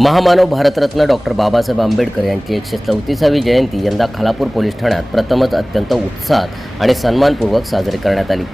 महामानव भारतरत्न डॉक्टर बाबासाहेब आंबेडकर यांची एकशे चौतीसावी जयंती यंदा खालापूर पोलीस ठाण्यात प्रथमच अत्यंत उत्साहात आणि सन्मानपूर्वक साजरी करण्यात आली.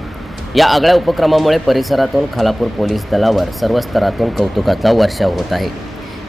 या आगळ्या उपक्रमामुळे परिसरातून खालापूर पोलीस दलावर सर्व स्तरातून कौतुकाचा वर्षाव होत आहे.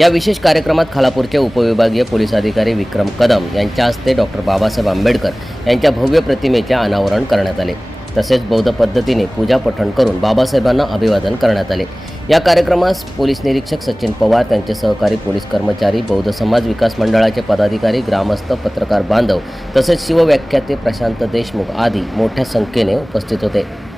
या विशेष कार्यक्रमात खालापूरचे उपविभागीय पोलीस अधिकारी विक्रम कदम यांच्या हस्ते डॉक्टर बाबासाहेब आंबेडकर यांच्या भव्य प्रतिमेचे अनावरण करण्यात आले. तसेच बौद्ध पद्धतीने पूजा पठण करून बाबासाहेबांना अभिवादन करण्यात आले. या कार्यक्रमास पोलीस निरीक्षक सचिन पवार त्यांचे सहकारी पोलीस कर्मचारी बौद्ध समाज विकास मंडळाचे पदाधिकारी ग्रामस्थ पत्रकार बांधव तसेच शिवव्याख्याते प्रशांत देशमुख आदी मोठ्या संख्येने उपस्थित होते.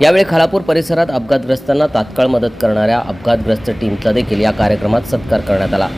यावेळी खालापूर परिसरात अपघातग्रस्तांना तात्काळ मदत करणाऱ्या अपघातग्रस्त टीमचा देखील या कार्यक्रमात सत्कार करण्यात आला.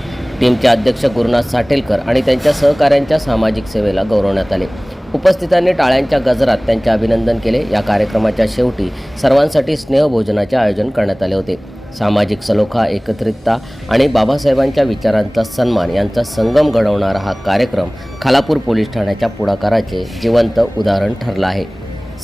टीमचे अध्यक्ष गुरुनाथ साटेलकर आणि त्यांच्या सहकाऱ्यांच्या सामाजिक सेवेला गौरवण्यात आले. उपस्थितांनी टाळ्यांच्या गजरात त्यांचे अभिनंदन केले. या कार्यक्रमाच्या शेवटी सर्वांसाठी स्नेहभोजनाचे आयोजन करण्यात आले होते. सामाजिक सलोखा एकत्रितता आणि बाबासाहेबांच्या विचारांचा सन्मान यांचा संगम घडवणारा हा कार्यक्रम खालापूर पोलीस ठाण्याच्या पुढाकाराचे जिवंत उदाहरण ठरलं आहे.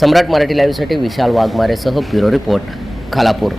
सम्राट मराठी लाईव्हसाठी विशाल वाघमारेसह ब्युरो रिपोर्ट खालापूर.